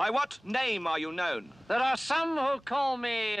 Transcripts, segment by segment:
By what name are you known? There are some who call me...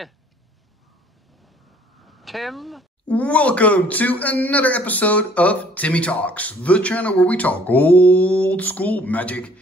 Tim? Welcome to another episode of Timmy Talks, the channel where we talk old school magic.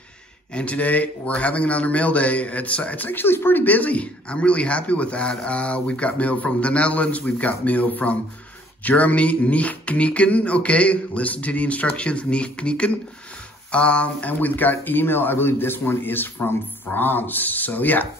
And today we're having another mail day. It's uh, it's actually pretty busy. I'm really happy with that. Uh, we've got mail from the Netherlands. We've got mail from Germany, nicht knicken. Okay, listen to the instructions, nicht knicken. Um, and we've got email. I believe this one is from France. So yeah,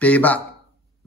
Beba.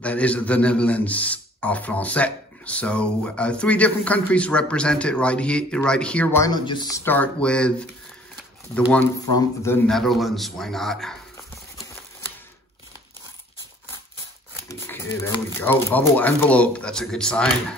That is the Netherlands en français. So uh, three different countries represented right here. Right here. Why not just start with the one from the Netherlands? Why not? Okay, there we go. Bubble envelope. That's a good sign.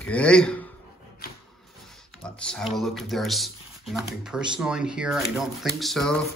Okay. Let's have a look if there's nothing personal in here. I don't think so.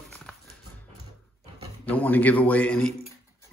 Don't want to give away any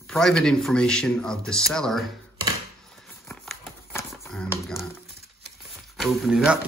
private information of the seller. And we're gonna open it up.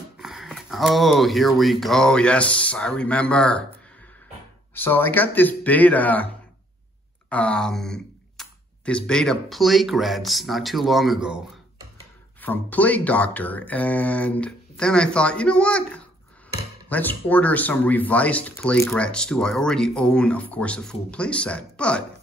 Oh, here we go. Yes, I remember. So I got this beta, um, this beta Plague Rats not too long ago from Plague Doctor. And then I thought, you know what? Let's order some revised Rats too. I already own, of course, a full playset. But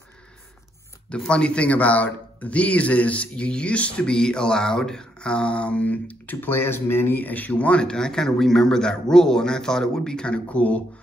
the funny thing about these is you used to be allowed um, to play as many as you wanted. And I kind of remember that rule. And I thought it would be kind of cool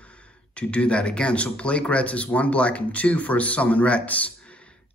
to do that again. So Rats is one black and two for summon Rats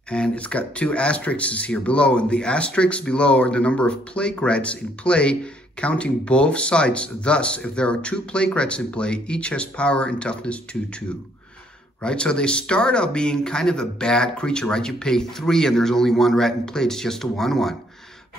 and it's got two asterisks here below. And the asterisks below are the number of rats in play, counting both sides. Thus, if there are two plague rats in play, each has power and toughness 2-2. Right? So they start out being kind of a bad creature, right? You pay three and there's only one rat in play. It's just a 1-1.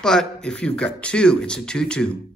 But if you've got two, it's a 2-2.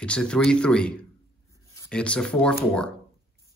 It's a 3-3. It's a 4-4.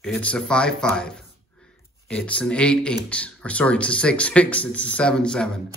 It's a 5-5. It's an 8-8, or sorry, it's a 6-6, it's a 7-7.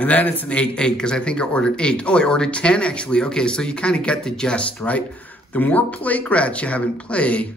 And then it's an 8-8, because I think I ordered 8. Oh, I ordered 10, actually. Okay, so you kind of get the gist, right? The more plague rats you have in play,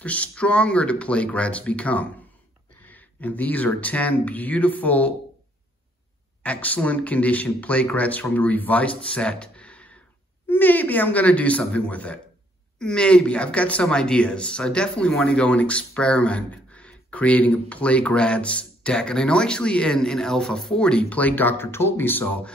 the stronger the plague rats become. And these are 10 beautiful, excellent condition plague rats from the revised set. Maybe I'm going to do something with it. Maybe. I've got some ideas. So I definitely want to go and experiment creating a deck. And I know actually in, in Alpha 40, Plague Doctor told me so,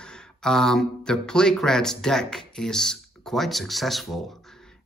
um, the Plague Rats deck is quite successful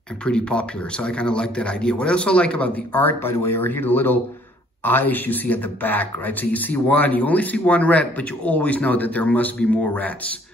and pretty popular. So I kind of like that idea. What I also like about the art, by the way, are here the little eyes you see at the back, right? So you see one, you only see one rat, but you always know that there must be more rats.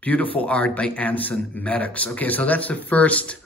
Beautiful art by Anson Maddocks. Okay, so that's the first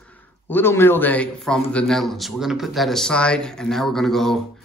little mail day from the Netherlands. We're going to put that aside, and now we're going to go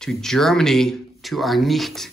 to Germany to our nicht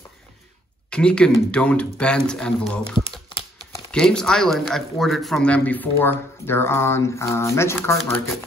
knicken don't bend envelope. Games Island, I've ordered from them before. They're on uh, Magic Card Market.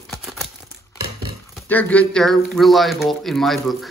They're good, they're reliable in my book.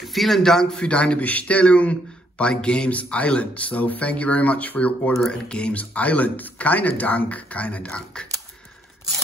Vielen Dank für deine Bestellung by Games Island. So thank you very much for your order at Games Island. Keine Dank, keine Dank.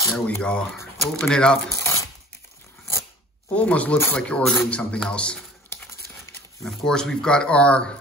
There we go. Open it up. Almost looks like you're ordering something else. And of course, we've got our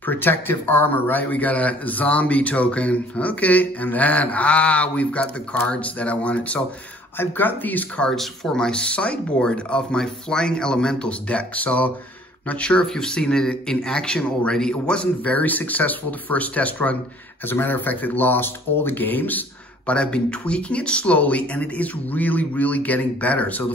protective armor, right? We got a zombie token. Okay, and then, ah, we've got the cards that I wanted. So I've got these cards for my sideboard of my Flying Elementals deck. So not sure if you've seen it in action already. It wasn't very successful the first test run. As a matter of fact, it lost all the games but I've been tweaking it slowly and it is really, really getting better. So the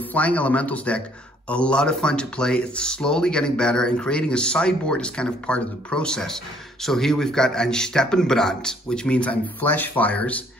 Flying Elementals deck, a lot of fun to play. It's slowly getting better and creating a sideboard is kind of part of the process. So here we've got ein Steppenbrand, which means I'm Flashfires.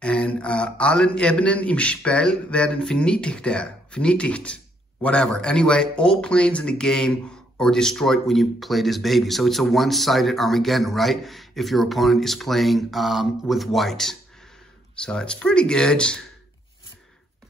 And uh, allen Ebenen im Spiel werden vernietigte, vernietigt, whatever. Anyway, all planes in the game are destroyed when you play this baby. So it's a one-sided Armageddon, right? If your opponent is playing um, with white. So it's pretty good.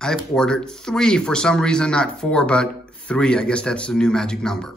I've ordered three, for some reason not four, but three. I guess that's the new magic number.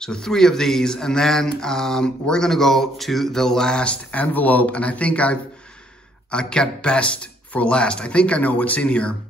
So three of these, and then um, we're gonna go to the last envelope, and I think I've uh, kept best for last. I think I know what's in here.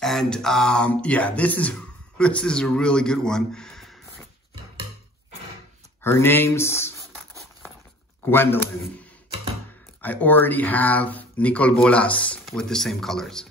And um, yeah, this is this is a really good one. Her name's Gwendlyn. I already have Nicol Bolas with the same colors.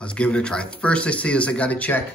Let's give it a try. First I see is I gotta check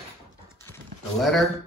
the letter.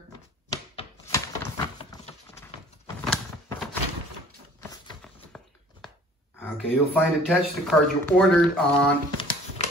Okay, you'll find attached the card you ordered on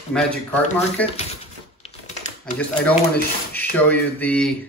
Magic Card Market. I just, I don't want to sh show you the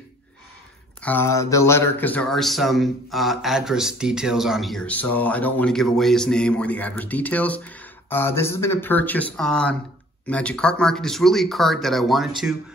uh, the letter because there are some uh, address details on here. So I don't want to give away his name or the address details. Uh, this has been a purchase on Magic Card Market. It's really a card that I wanted to.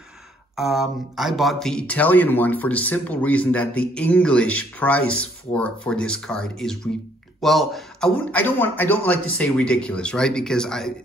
Um, I bought the Italian one for the simple reason that the English price for, for this card is, re well, I wouldn't, I don't want, I don't like to say ridiculous, right? Because I,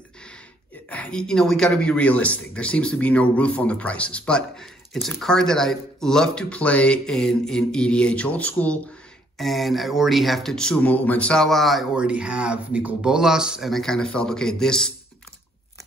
you know, we got to be realistic. There seems to be no roof on the prices, but it's a card that I love to play in, in EDH old school. And I already have Tetsuo Umezawa. I already have Nicol Bolas. And I kind of felt, okay, this,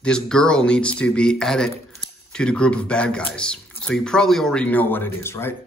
this girl needs to be added to the group of bad guys. So you probably already know what it is, right?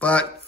But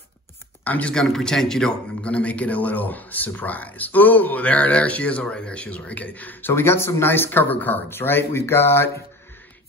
I'm just going to pretend you don't. I'm going to make it a little surprise. Oh, there, there she is. All right, there she is. All right. Okay. So we got some nice cover cards, right? We've got,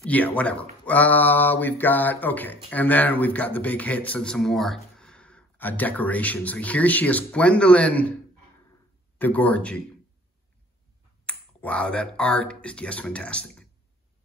yeah, whatever. Uh, we've got, okay. And then we've got the big hits and some more uh, decorations. So here she is, Gwendlyn Di Corci. Wow, that art is just fantastic.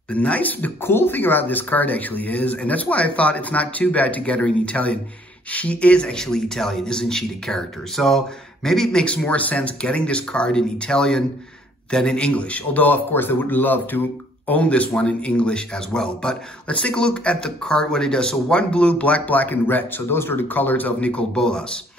The nice, the cool thing about this card actually is, and that's why I thought it's not too bad to get her in Italian, she is actually Italian, isn't she, the character? So maybe it makes more sense getting this card in Italian than in English. Although, of course, I would love to own this one in English as well. But let's take a look at the card, what it does. So one blue, black, black, and red. So those are the colors of Nicol Bolas.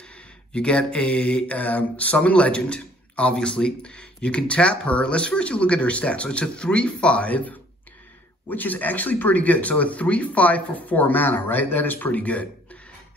You get a um, summon legend, obviously. You can tap her. Let's first look at her stats. So it's a 3-5, which is actually pretty good. So a 3-5 for 4 mana, right? That is pretty good.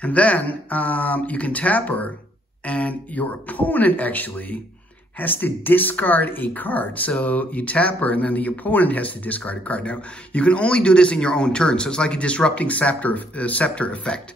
And then um, you can tap her and your opponent actually has to discard a card. So you tap her and then the opponent has to discard a card. Now, you can only do this in your own turn. So it's like a disrupting scepter, uh, scepter effect.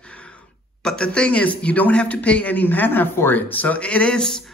But the thing is, you don't have to pay any mana for it. So it is,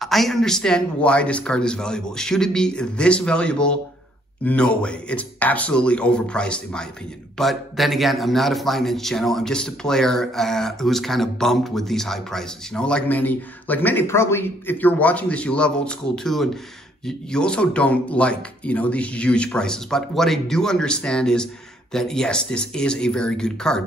I understand why this card is valuable. Should it be this valuable? No way. It's absolutely overpriced in my opinion. But then again, I'm not a finance channel. I'm just a player uh, who's kind of bumped with these high prices. You know, like many, like many probably, if you're watching this, you love old school too. And you, you also don't like, you know, these huge prices. But what I do understand is that yes, this is a very good card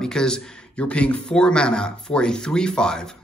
because you're paying four mana for a 3-5,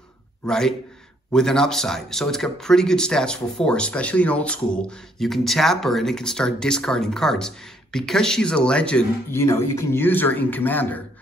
right? With an upside. So it's got pretty good stats for four, especially in old school. You can tap her and it can start discarding cards. Because she's a legend, you know, you can use her in Commander.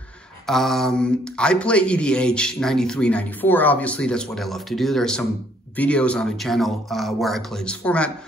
Um, I play EDH 93, 94, obviously. That's what I love to do. There are some videos on the channel uh, where I play this format.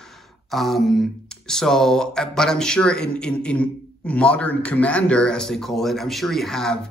Um, so, uh, but I'm sure in, in, in modern Commander, as they call it, I'm sure you have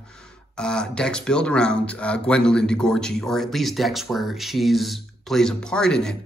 uh, decks build around uh, Gwendlyn Di Corci, or at least decks where she's plays a part in it,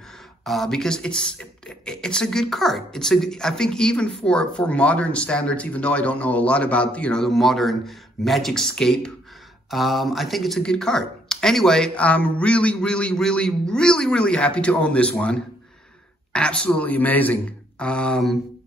uh, because it's it's a good card. It's a I think even for for modern standards, even though I don't know a lot about you know the modern Magic Scape, um, I think it's a good card. Anyway, I'm really, really, really, really, really happy to own this one. Absolutely amazing. Um,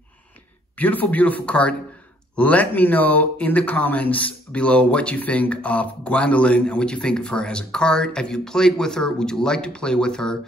beautiful, beautiful card. Let me know in the comments below what you think of Gwendlyn and what you think of her as a card. Have you played with her? Would you like to play with her?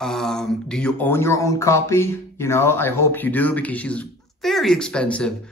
Um, do you own your own copy? You know, I hope you do because she's very expensive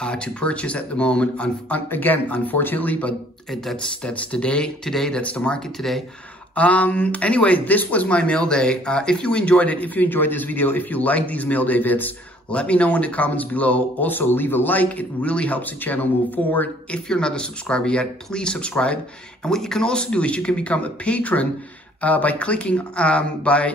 uh, to purchase at the moment. Un un again, unfortunately, but it, that's that's today. Today, that's the market today. Um, anyway, this was my mail day. Uh, if you enjoyed it, if you enjoyed this video, if you like these mail day vids, let me know in the comments below. Also, leave a like. It really helps the channel move forward. If you're not a subscriber yet, please subscribe. And what you can also do is you can become a patron uh, by clicking, um, by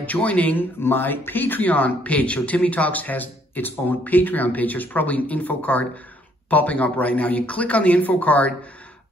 joining my Patreon page. So Timmy Talks has its own Patreon page. There's probably an info card popping up right now. You click on the info card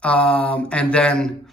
um, and then,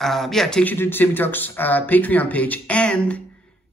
uh, yeah, it takes you to Timmy Talks uh, Patreon page and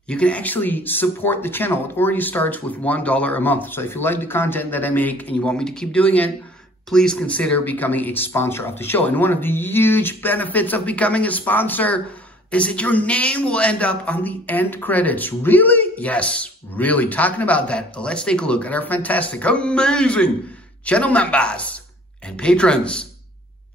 you can actually support the channel. It already starts with $1 a month. So if you like the content that I make and you want me to keep doing it, please consider becoming a sponsor of the show. And one of the huge benefits of becoming a sponsor is that your name will end up on the end credits. Really? Yes, really. Talking about that, let's take a look at our fantastic, amazing channel members and patrons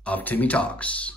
of Timmy Talks.